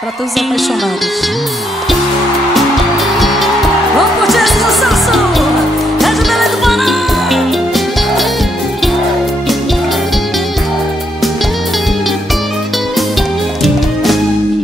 Para todos os apaixonados. Vamos curtir esse sucesso! É de Belém do Pará!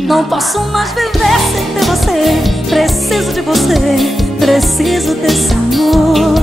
Não posso mais viver sem ter você. Preciso de você, preciso desse amor.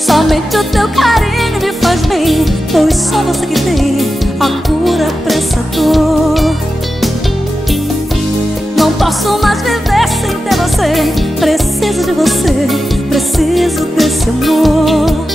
Somente o teu carinho me faz bem, pois só você que tem a cura pra essa dor. De você, preciso desse amor.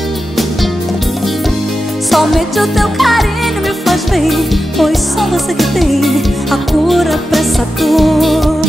Somente o teu carinho me faz bem, pois só você que tem a cura pra essa dor.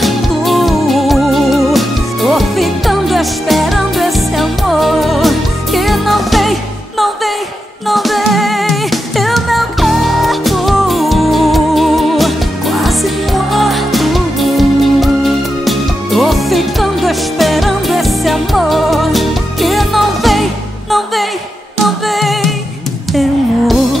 Vem. É amor,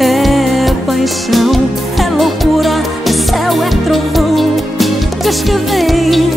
é paixão, é loucura, é céu, é trovão. Diz que vem,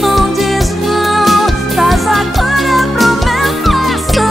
não diz não, traz a cura pro meu coração.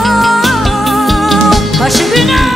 Vai, Chimbinha!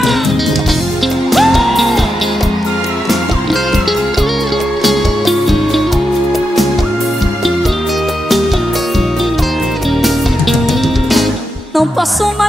Não posso mais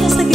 pois só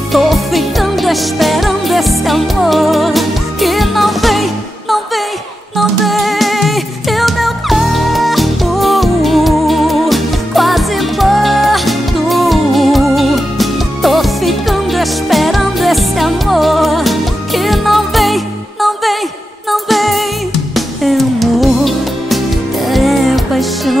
paixão,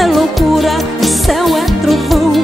é loucura, é céu, é trovão.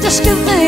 Diz que vem,